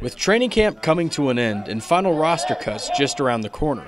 With training camp coming to an end and final roster cuts just around the corner,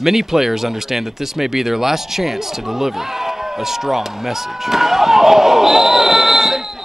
many players understand that this may be their last chance to deliver a strong message,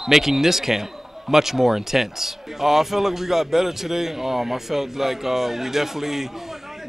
making this camp much more intense. Uh, I feel like we got better today. Um, I felt like uh, we definitely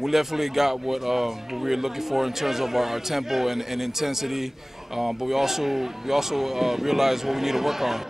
we definitely got what, uh, what we were looking for in terms of our, our tempo and, and intensity. Um, but we also we also uh, realized what we need to work on.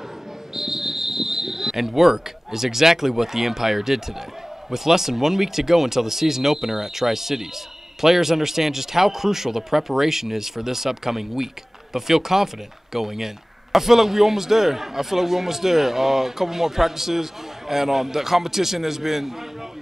And work is exactly what the Empire did today. With less than one week to go until the season opener at Tri Cities, players understand just how crucial the preparation is for this upcoming week, but feel confident going in. I feel like we're almost there. I feel like we're almost there. Uh, a couple more practices, and um, the competition has been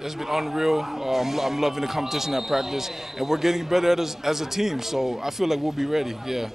has been unreal. Uh, I'm, I'm, loving the competition at practice, and we're getting better as, as a team. So I feel like we'll be ready. Yeah.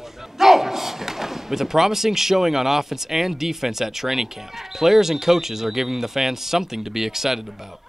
With a promising showing on offense and defense at training camp, players and coaches are giving the fans something to be excited about.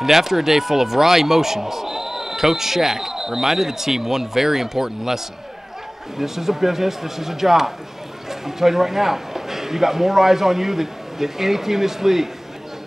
And after a day full of raw emotions, Coach Shack reminded the team one very important lesson. This is a business, this is a job. I'm telling you right now, you got more eyes on you than, than any team in this league.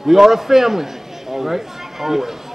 We are a family, right? Always.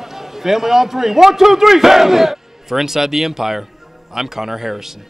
Family on three. One, two, three, family! For Inside the Empire, I'm Connor Harrison.